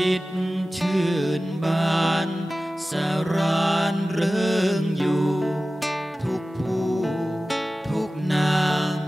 จิตชื่นบานสรานเริงอยู่ ทุกผู้ทุกนาม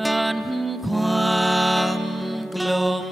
อันความกลม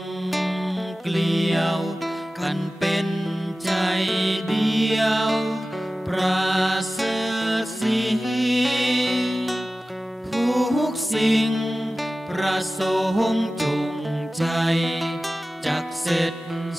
เกลียวกันเป็นใจเดียวปราศสีทุกสิงประสงจงใจ สร็จ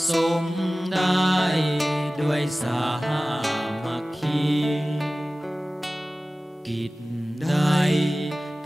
สมได้ด้วยสามัคคีกิจใด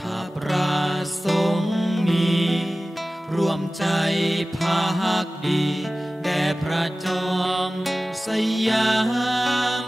ถ้าประสงค์มี รวมใจภาคดี แด่พระจอมสยาม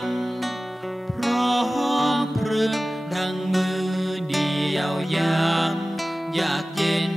พร้อมพรึกดังมือเดียวยาม อยากเย็น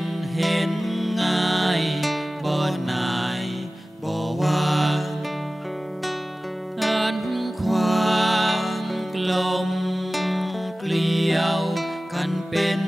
ันเป็น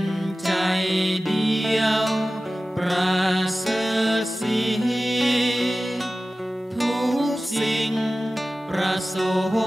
ใจเดียวประเสริฐสีทุกสิ่งประส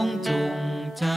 งค์จุงใจ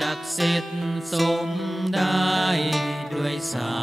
จักเสร็จสมได้ด้วยสา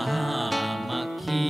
มัคคี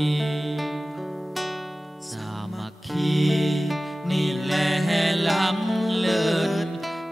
สามัคคีนี่แหละล้ำเลิศ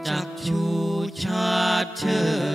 จากชูชาติเชิด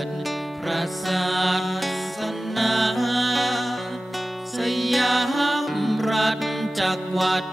ฐจักวัด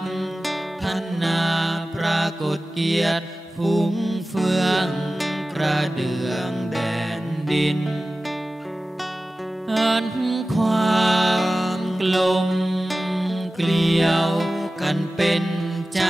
พันนาปรากฏเกียรติฟุ้งเฟืองกระเดืองแดนดิน อันความกลมเกลียวกันเป็นใจ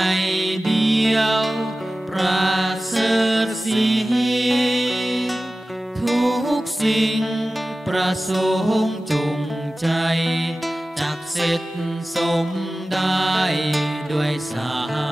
เดียวประเสริฐสีทุกสิ่งประสงค์จงใจจักเสร็จสม đuôi xa